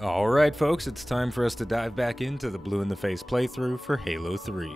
Alright, folks, it's time for us to dive back into the Blu in the Face playthrough for Halo 3.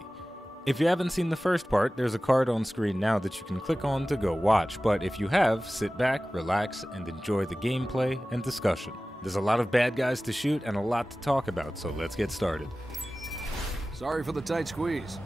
If you haven't seen the first part, there's a card on screen now that you can click on to go watch, but if you have, sit back, relax, and enjoy the gameplay and discussion. There's a lot of bad guys to shoot and a lot to talk about, so let's get started. Sorry for the tight squeeze.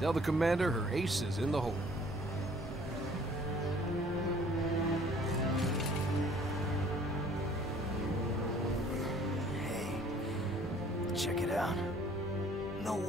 Tell the commander her ace is in the hole.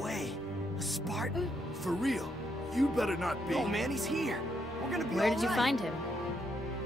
Way. A Spartan? For real. You better not be. Oh man, he's here. We're gonna be Where all did you find him?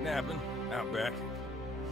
Napping. Out back.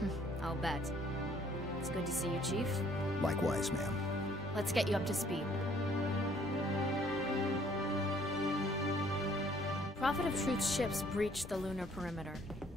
I'll bet. It's good to see you, Chief. Likewise, ma'am. Let's get you up to speed. Prophet of Truth's ships breached the lunar perimeter,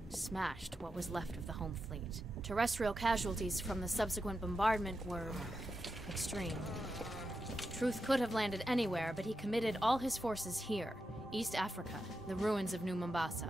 smashed what was left of the home fleet. Terrestrial casualties from the subsequent bombardment were extreme. Truth could have landed anywhere, but he committed all his forces here, East Africa, the ruins of New Mombasa.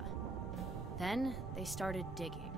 Then they started digging.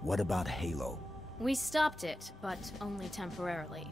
What about Halo? We stopped it, but only temporarily.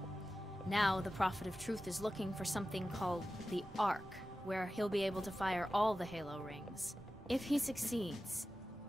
Now, the Prophet of Truth is looking for something called the Ark, where he'll be able to fire all the Halo rings. If he succeeds,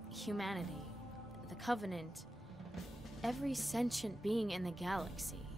humanity, the Covenant, every sentient being in the galaxy.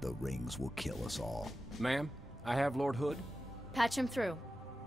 The rings will kill us all. Ma'am, I have Lord Hood. Patch him through.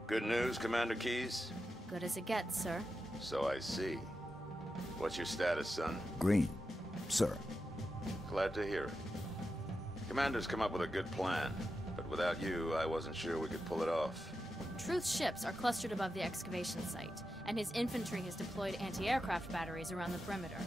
Good news, Commander Keys? Good as it gets, sir. So I see. What's your status, son? Green, sir. Glad to hear it. Commander's come up with a good plan, but without you, I wasn't sure we could pull it off. Truth's ships are clustered above the excavation site, and his infantry has deployed anti aircraft batteries around the perimeter.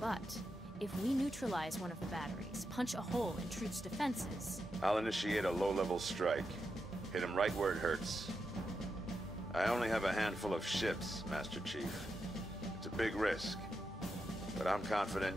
But if we neutralize one of the batteries, punch a hole in Truth's defenses, I'll initiate a low-level strike. Hit him right where it hurts. I only have a handful of ships, Master Chief. It's a big risk, but I'm confident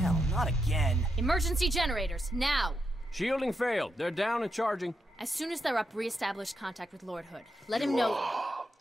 Hell, not again. emergency generators, now! Shielding failed. They're down and charging. As soon as they're up, re-establish contact with Lord Hood. Let him know.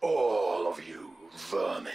All of you vermin,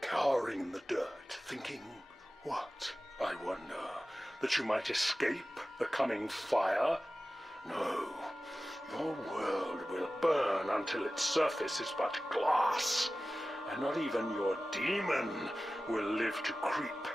cowering in the dirt, thinking, what, I wonder, that you might escape the coming fire? No, your world will burn until its surface is but glass, and not even your demon will live to creep,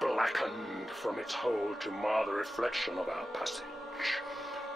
blackened from its hole to mar the reflection of our passage,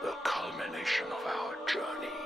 the culmination of our journey.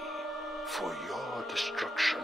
For your destruction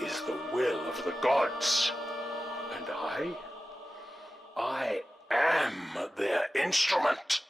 is the will of the gods. And I? I am their instrument.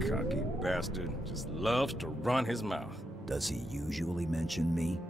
Cocky bastard just loves to run his mouth. Does he usually mention me?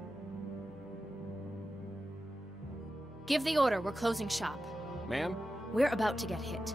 Give the order, we're closing shop. Ma'am, We're about to get hit.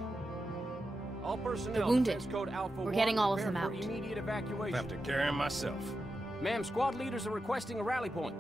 all personnel. wounded. Code Alpha We're getting all of them out. Immediate I have to carry him myself. Ma'am, squad leaders are requesting a rally point.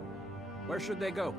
Where should they go?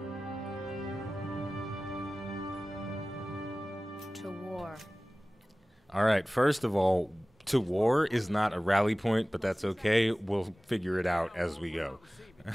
Alright, first of all, to war is not a rally point, but that's okay. We'll figure it out as we go.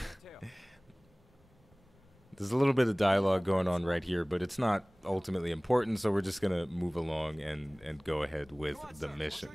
There's a little bit of dialogue going on right here, but it's not ultimately important, so we're just gonna move along and, and go ahead with the mission.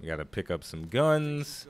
We gotta pick up some guns,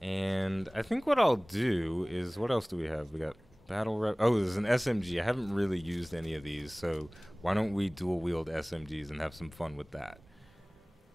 and I think what I'll do is, what else do we have? We got battle rep. Oh, there's an SMG. I haven't really used any of these, so why don't we dual wield SMGs and have some fun with that?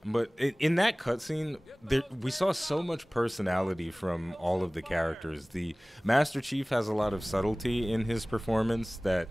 But in, in that cutscene, there we saw so much personality from all of the characters. The Master Chief has a lot of subtlety in his performance that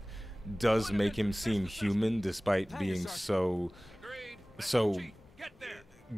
does make him seem human, despite being so so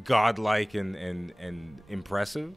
godlike and and and impressive.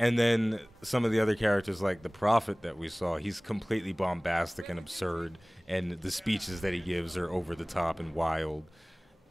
And then some of the other characters, like the Prophet that we saw, he's completely bombastic and absurd, and the speeches that he gives are over the top and wild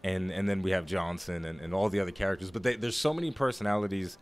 and and then we have Johnson and, and all the other characters. But they, there's so many personalities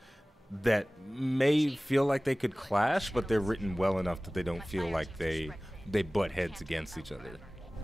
that may feel like they could clash, but they're written well enough that they don't feel like they they butt heads against each other.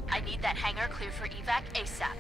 I need that hangar cleared for evac ASAP.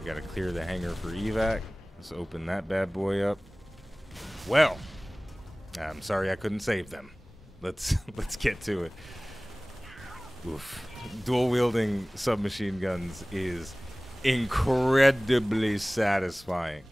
We gotta clear the hangar for evac. Let's open that bad boy up. Well, I'm sorry I couldn't save them. Let's let's get to it. Oof. Dual wielding submachine guns is incredibly satisfying.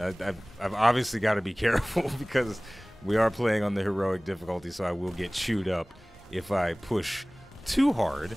I've, I've obviously got to be careful because we are playing on the heroic difficulty, so I will get chewed up if I push too hard.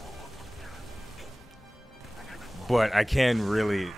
But I can really,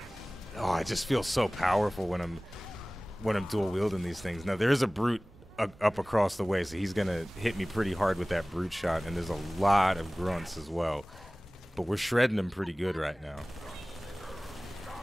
oh, I just feel so powerful when I'm when I'm dual wielding these things. Now there is a brute up across the way, so he's gonna hit me pretty hard with that brute shot, and there's a lot of grunts as well. But we're shredding them pretty good right now.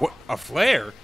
What? A flare?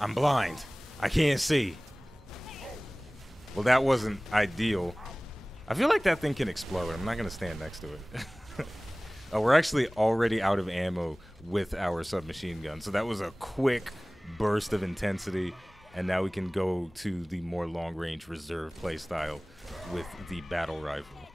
I'm blind. I can't see. Well, that wasn't ideal. I feel like that thing can explode. I'm not going to stand next to it. uh, we're actually already out of ammo with our submachine gun. So that was a quick burst of intensity. And now we can go to the more long-range reserve playstyle with the battle rifle.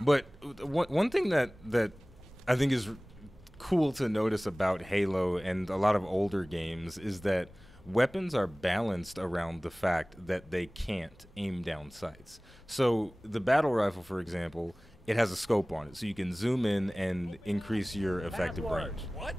but one, one thing that, that I think is cool to notice about Halo and a lot of older games is that weapons are balanced around the fact that they can't aim down sights. So the battle rifle, for example, it has a scope on it, so you can zoom in and increase your effective Password. range. What?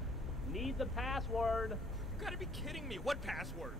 Need the password. You gotta be kidding me. What password?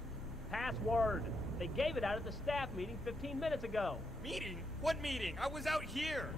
Password. They gave it out at the staff meeting 15 minutes ago. Meeting? What meeting? I was out here.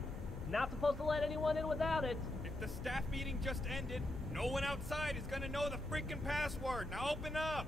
Not supposed to let anyone in without it. If the staff meeting just ended, no one outside is gonna know the freaking password. Now open up.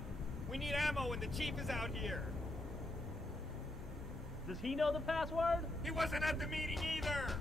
We need ammo and the chief is out here. Does he know the password? He wasn't at the meeting either.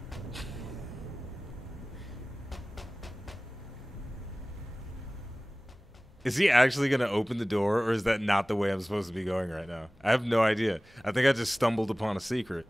Is he actually going to open the door, or is that not the way I'm supposed to be going right now? I have no idea. I think I just stumbled upon a secret.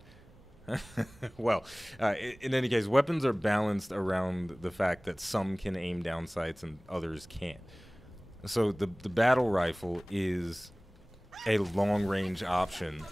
well, uh, in any case, weapons are balanced around the fact that some can aim down sights and others can't. So the the battle rifle is a long range option,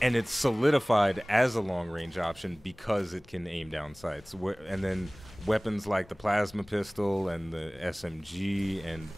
and it's solidified as a long range option because it can aim down sights. And then weapons like the plasma pistol and the SMG and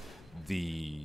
the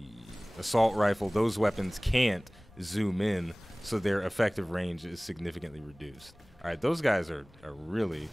assault rifle, those weapons can't zoom in, so their effective range is significantly reduced. All right, those guys are, are really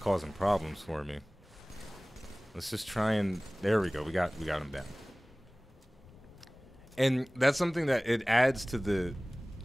causing problems for me. Let's just try and there we go. We got we got him down. And that's something that it adds to the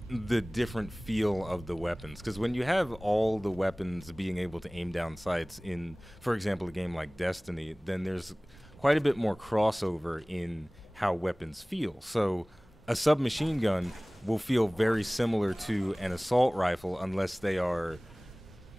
the different feel of the weapons because when you have all the weapons being able to aim down sights in for example a game like Destiny then there's quite a bit more crossover in how weapons feel so a submachine gun will feel very similar to an assault rifle unless they are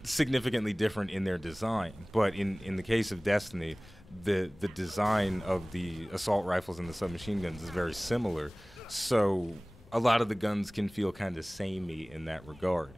significantly different in their design. But in, in the case of Destiny, the the design of the assault rifles and the submachine guns is very similar. So a lot of the guns can feel kind of samey in that regard.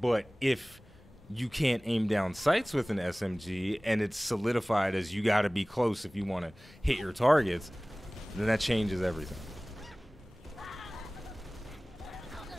But if you can't aim down sights with an SMG and it's solidified as you got to be close if you want to hit your targets, then that changes everything.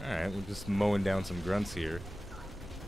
All right, we're just mowing down some grunts here.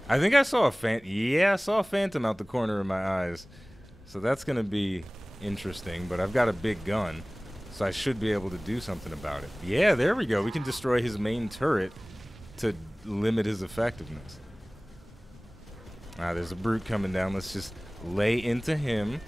I think I saw a fan. Yeah, I saw a phantom out the corner of my eyes. So that's gonna be interesting. But I've got a big gun, so I should be able to do something about it. Yeah, there we go. We can destroy his main turret to limit his effectiveness. Ah, there's a brute coming down. Let's just lay into him.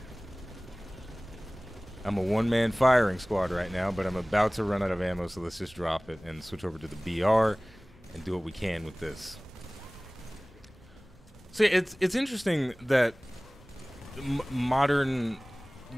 I'm a one-man firing squad right now, but I'm about to run out of ammo, so let's just drop it and switch over to the BR and do what we can with this. See, it's it's interesting that modern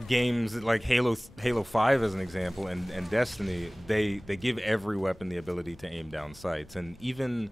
games like Halo Halo 5 as an example and, and Destiny they they give every weapon the ability to aim down sights and even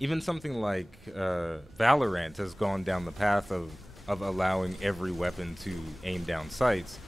even something like uh, Valorant has gone down the path of of allowing every weapon to aim down sights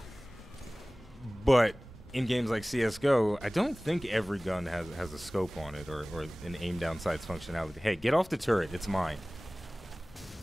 but in games like CS:GO, I don't think every gun has has a scope on it or, or an aim down sights functionality. Hey, get off the turret, it's mine.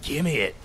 Give me it.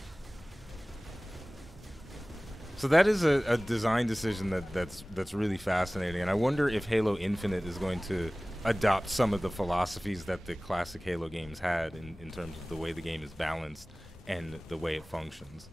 So that is a, a design decision that, that's that's really fascinating, and I wonder if Halo Infinite is going to adopt some of the philosophies that the classic Halo games had in, in terms of the way the game is balanced and the way it functions.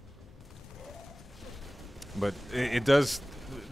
But it, it does,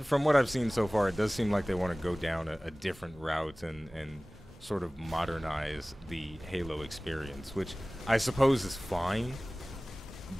from what I've seen so far, it does seem like they want to go down a, a different route and, and sort of modernize the Halo experience, which I suppose is fine.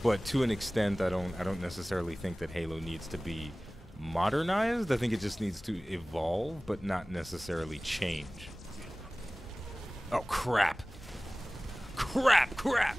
but to an extent, I don't I don't necessarily think that Halo needs to be modernized. I think it just needs to evolve, but not necessarily change. Oh crap! Crap! Crap!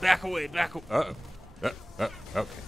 Back away! Back away! Uh oh. Uh, uh, okay.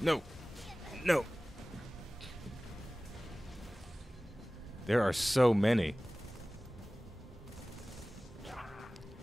No. No. There are so many.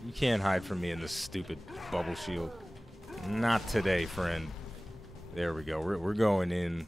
You can't hide from me in this stupid bubble shield. Not today, friend. There we go. We're, we're going in,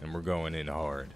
and we're going in hard.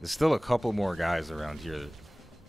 There's still a couple more guys around here.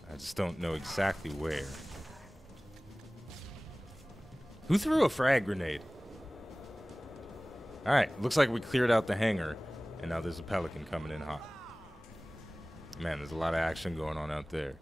I just don't know exactly where. Who threw a frag grenade? Alright, looks like we cleared out the hangar, and now there's a pelican coming in hot. Man, there's a lot of action going on out there.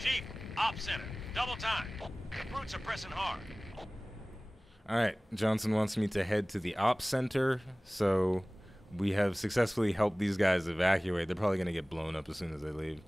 Chief, op center, double time. The brutes are pressing hard. Alright, Johnson wants me to head to the op center, so we have successfully helped these guys evacuate. They're probably going to get blown up as soon as they leave.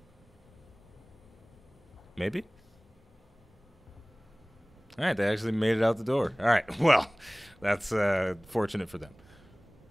Maybe? Alright, they actually made it out the door. Alright, well, that's uh, fortunate for them.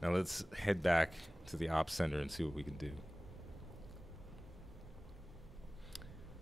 Now let's head back to the ops center and see what we can do.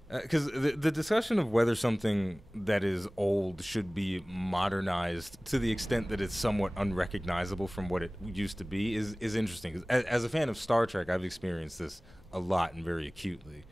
Because uh, the, the discussion of whether something that is old should be modernized to the extent that it's somewhat unrecognizable from what it used to be is, is interesting. As, as a fan of Star Trek, I've experienced this a lot and very acutely.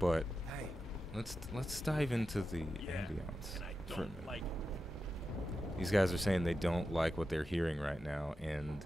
But hey, let's let's dive into the yeah, ambiance for a minute. Like These guys are saying they don't like what they're hearing right now, and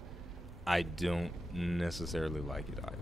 I don't necessarily like it either.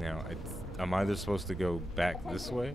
Now, I I'm either supposed to go back this way.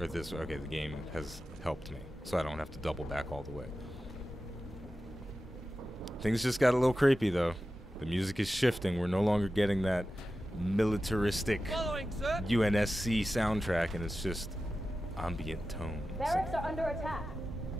Or this okay, the game has helped me. So I don't have to double back all the way. Things just got a little creepy though. The music is shifting. We're no longer getting that militaristic UNSC soundtrack and it's just ambient tone. Barracks are under attack.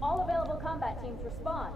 All available combat teams respond.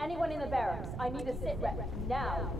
Anyone in the barracks, I need a sit rep now.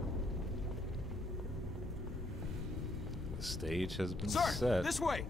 The stage has been Sir, set. this way.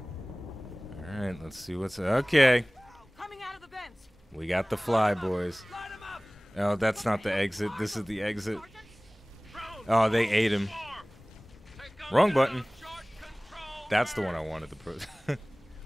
All right, let's see what's okay. Coming out of the vents. We got the fly boys. Oh, that's not the exit. This is the exit. Oh, they ate him. Wrong button. That's the one I wanted to put. oh,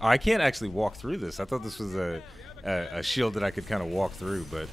I can't actually walk through this. I thought this was a, a, a shield that I could kind of walk through, but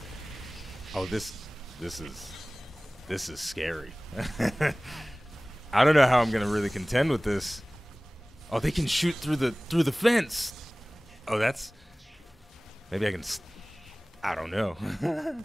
oh, this this is this is scary. I don't know how I'm gonna really contend with this. Oh, they can shoot through the through the fence. Oh, that's maybe I can. I don't know.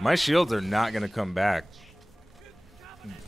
My shields are not gonna come back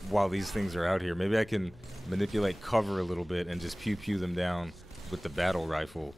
while these things are out here. Maybe I can manipulate cover a little bit and just pew pew them down with the battle rifle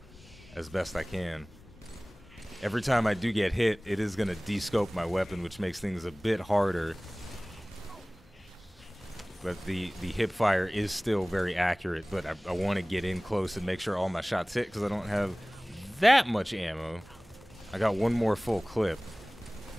as best I can every time I do get hit, it is going to descope my weapon, which makes things a bit harder. But the, the hip fire is still very accurate, but I, I want to get in close and make sure all my shots hit because I don't have that much ammo. I got one more full clip,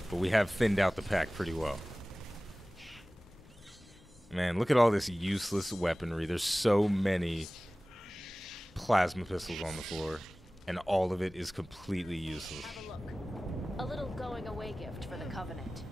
but we have thinned out the pack pretty well. Man, look at all this useless weaponry. There's so many plasma pistols on the floor and all of it is completely useless. Have a look. A little going away gift for the hmm. Covenant.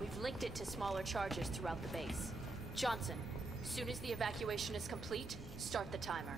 We've linked it to smaller charges throughout the base. Johnson, soon as the evacuation is complete, start the timer.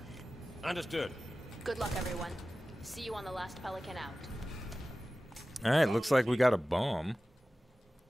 Understood. Good luck, everyone. See you on the last Pelican out. Alright, looks like we got a bomb.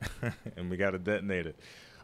and we got to detonate it.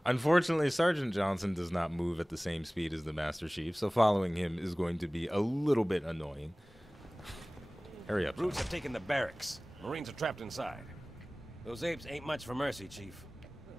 Unfortunately, Sergeant Johnson does not move at the same speed as the Master Chief, so following him is going to be a little bit annoying. Hurry up. Brutes have taken the barracks. Marines are trapped inside. Those apes ain't much for mercy, Chief.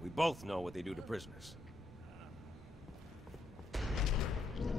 We both know what they do to prisoners.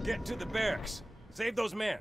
Get to the barracks. Save those men.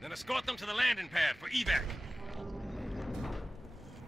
Then escort them to the landing pad for evac.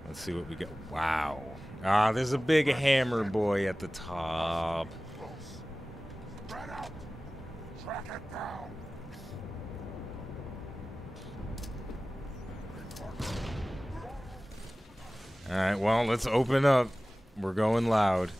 Let's see what we get. Wow. Ah, there's a big hammer boy at the top. Alright, well, let's open up. We're going loud.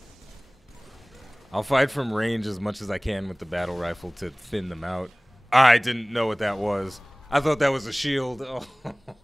I'll fight from range as much as I can with the battle rifle to thin them out. I didn't know what that was. I thought that was a shield. Oh.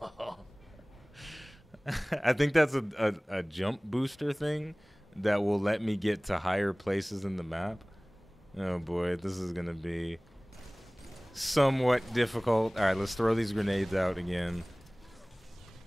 I think that's a, a, a, jump booster thing that will let me get to higher places in the map. Oh boy, this is going to be somewhat difficult. All right, let's throw these grenades out again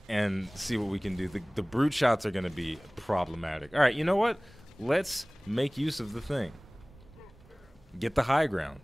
and see what we can do. The, the brute shots are going to be problematic. All right, you know what? Let's make use of the thing. Get the high ground.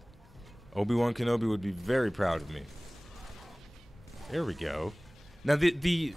Obi-Wan Kenobi would be very proud of me. There we go. Now the the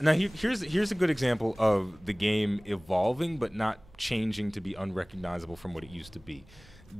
now he, here's here's a good example of the game evolving but not changing to be unrecognizable from what it used to be.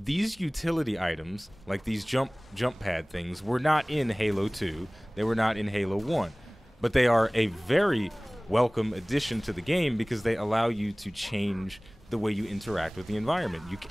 These utility items, like these jump jump pad things, were not in Halo 2. They were not in Halo 1 but they are a very welcome addition to the game because they allow you to change the way you interact with the environment. You can,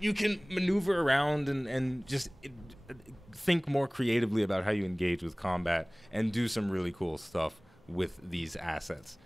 you can maneuver around and, and just uh, think more creatively about how you engage with combat and do some really cool stuff with these assets.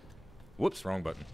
Whoops, wrong button.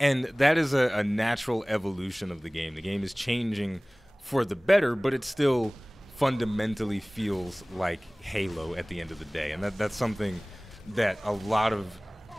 And that is a, a natural evolution of the game. The game is changing for the better, but it still fundamentally feels like Halo at the end of the day, and that that's something that a lot of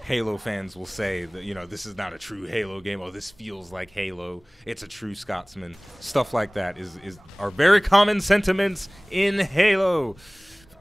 Halo fans will say that you know this is not a true Halo game. Oh, this feels like Halo. It's a true Scotsman. Stuff like that is is are very common sentiments in Halo,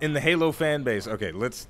in the Halo fan base. Okay, let's.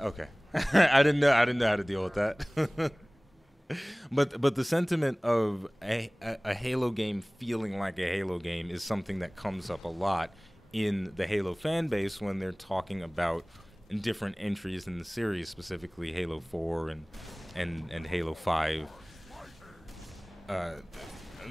Okay, I didn't know I didn't know how to deal with that. but but the sentiment of a, a, a, Halo game feeling like a Halo game is something that comes up a lot in the Halo fan base when they're talking about different entries in the series, specifically Halo 4 and and and Halo 5. Uh,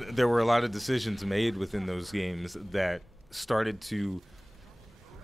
there were a lot of decisions made within those games that started to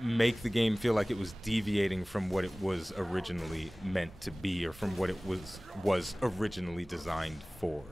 make the game feel like it was deviating from what it was originally meant to be or from what it was was originally designed for.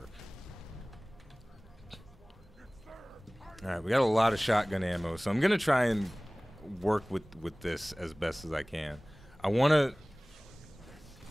All right, we got a lot of shotgun ammo, so I'm gonna try and work with with this as best as I can. I want to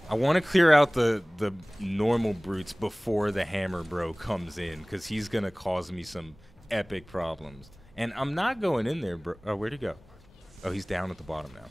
I want to clear out the the normal brutes before the hammer bro comes in because he's gonna cause me some epic problems. And I'm not going in there, bro. Oh, where'd he go? Oh, he's down at the bottom now.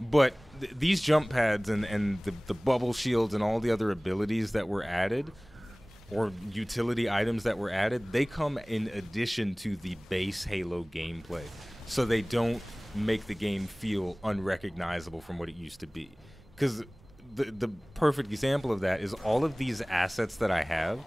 But th these jump pads and, and the, the bubble shields and all the other abilities that were added, or utility items that were added, they come in addition to the base Halo gameplay. So they don't make the game feel unrecognizable from what it used to be. Because the, the perfect example of that is all of these assets that I have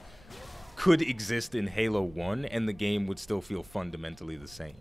could exist in Halo 1 and the game would still feel fundamentally the same.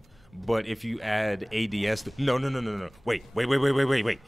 But if you add ADS, no, no, no, no, no. Wait, wait, wait, wait, wait, wait, wait.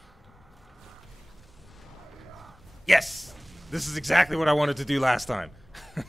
Yes, this is exactly what I wanted to do last time. All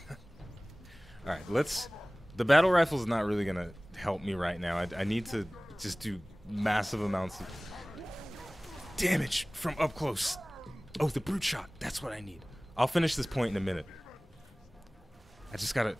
right, let's. The battle rifle is not really gonna help me right now. I, I need to just do massive amounts of damage from up close. Oh, the brute shot. That's what I need. I'll finish this point in a minute. I just gotta.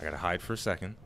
I gotta hide for a second.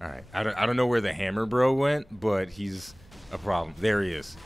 All right. I don't, I don't know where the hammer bro went, but he's a problem. There he is.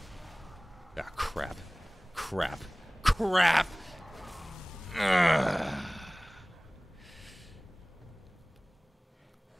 Ah, crap. Crap. Crap.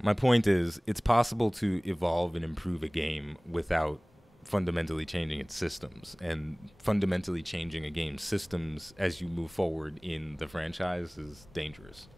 My point is, it's possible to evolve and improve a game without fundamentally changing its systems. And fundamentally changing a game's systems as you move forward in the franchise is dangerous.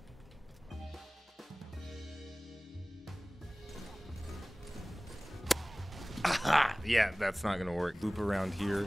Aha! Yeah, that's not gonna work. Loop around here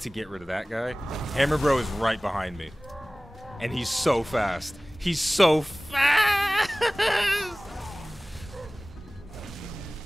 to get rid of that guy. Hammer Bro is right behind me. And he's so fast. He's so fast!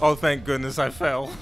Oh, thank goodness I fell.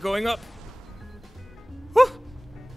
Going up.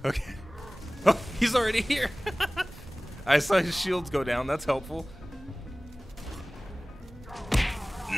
Okay. Oh, he's already here. I saw his shields go down. That's helpful.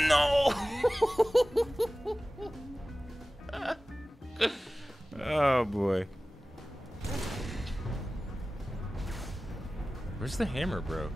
No! oh, boy. Where's the hammer, bro?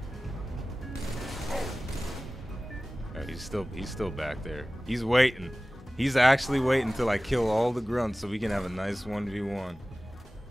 No, he's still he's still back there. He's waiting. He's actually waiting until I kill all the grunts so we can have a nice 1v1.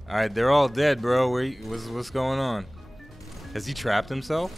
All right, they're all dead, bro. Where what's what's going on? Has he trapped himself?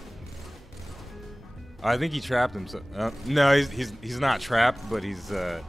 I think he trapped himself. Uh, no, he's, he's he's not trapped, but he's uh,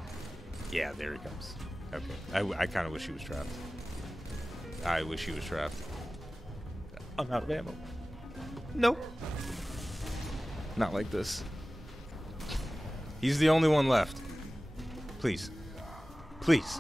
yeah, there he comes. Okay, I, I kind of wish he was trapped. I wish he was trapped. I'm out of ammo. Nope. Not like this. He's the only one left. Please. Please.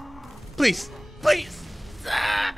Please. Please. Ah!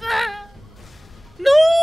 Ah! No!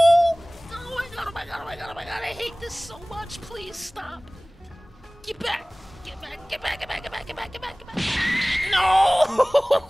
God, oh my god, oh my god, I hate this so much. Please stop. Get back. Get back, get back, get back, get back, get back, get back, get back. No!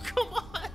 Come on.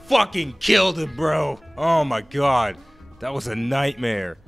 Fucking killed him, bro. Oh my god. That was a nightmare.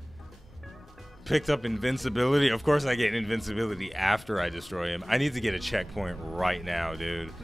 Picked up invincibility. Of course I get invincibility after I destroy him. I need to get a checkpoint right now, dude.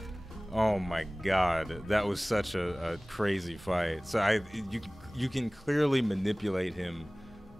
Oh my god. That was such a, a crazy fight. So I you you can clearly manipulate him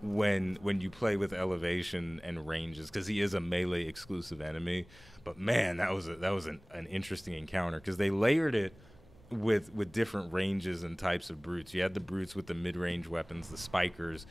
when when you play with elevation and ranges because he is a melee exclusive enemy. But man, that was a, that was an, an interesting encounter because they layered it with with different ranges and types of brutes. You had the brutes with the mid-range weapons, the spikers.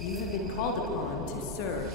You have been called upon to serve.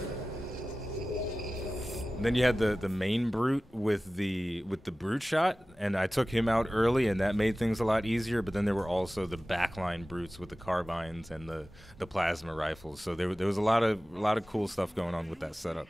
And then you had the the main brute with the with the brute shot, and I took him out early, and that made things a lot easier. But then there were also the backline brutes with the carbines and the the plasma rifles. So there there was a lot of a lot of cool stuff going on with that setup.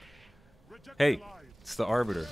Hey, it's the arbiter.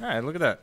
All right, look at that.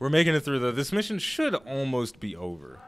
We're making it through though. This mission should almost be over.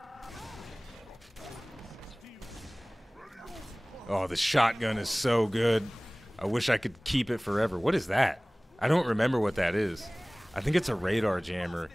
Oh, the shotgun is so good. I wish I could keep it forever. What is that? I don't remember what that is. I think it's a radar jammer.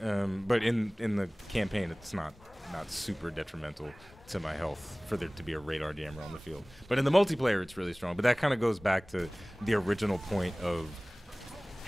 Um, but in in the campaign, it's not not super detrimental to my health for there to be a radar jammer on the field. But in the multiplayer, it's really strong. But that kind of goes back to the original point of,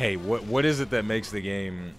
hey, what what is it that makes the game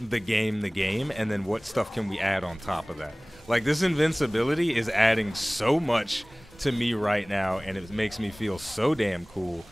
the game the game, and then what stuff can we add on top of that? Like this invincibility is adding so much to me right now, and it makes me feel so damn cool.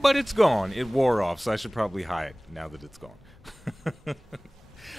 But it's gone. It wore off, so I should probably hide now that it's gone.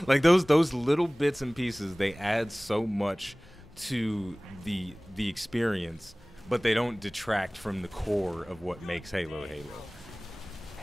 like those those little bits and pieces, they add so much to the the experience, but they don't detract from the core of what makes Halo Halo.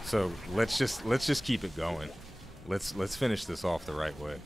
So let's just let's just keep it going. Let's let's finish this off the right way.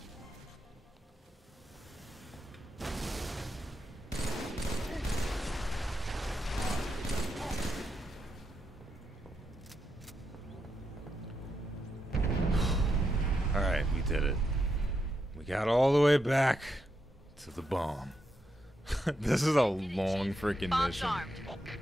All right, we did it. We got all the way back to the bomb. this is a long freaking mission. Armed.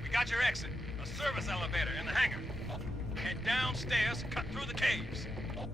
We got your exit. A service elevator in the hangar. Head downstairs, cut through the caves. Oh.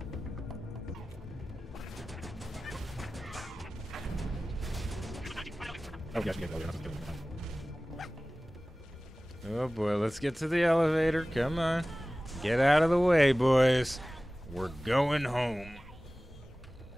Oh boy, let's get to the elevator. Come on. Get out of the way, boys. We're going home.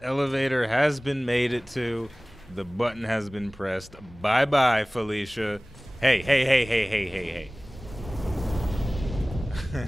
Elevator has been made it to. The button has been pressed. Bye bye, Felicia. Hey, hey, hey, hey, hey, hey, hey.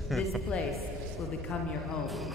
this place will become your home.